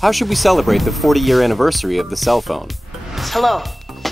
How should we celebrate the 40 year anniversary of the cell phone? Hello.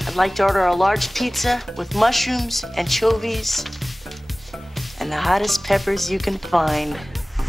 I'd like to order a large pizza with mushrooms, anchovies, and the hottest peppers you can find.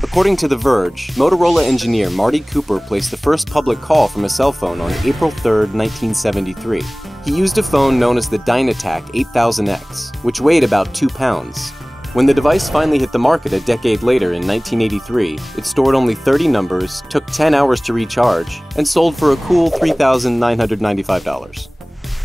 According to The Verge, Motorola engineer Marty Cooper placed the first public call from a cell phone on April 3, 1973. He used a phone known as the Dynatac 8000X, which weighed about 2 pounds. When the device finally hit the market a decade later in 1983, it stored only 30 numbers, took 10 hours to recharge, and sold for a cool $3,995.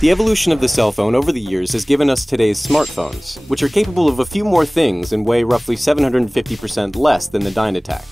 The evolution of the cell phone over the years has given us today's smartphones, which are capable of a few more things and weigh roughly 750% less than the Dynatac.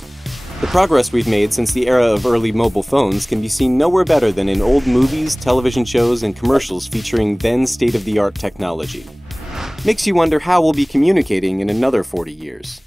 The progress we've made since the era of early mobile phones can be seen nowhere better than in old movies, television shows, and commercials featuring then state of the art technology. Makes you wonder how we'll be communicating in another 40 years.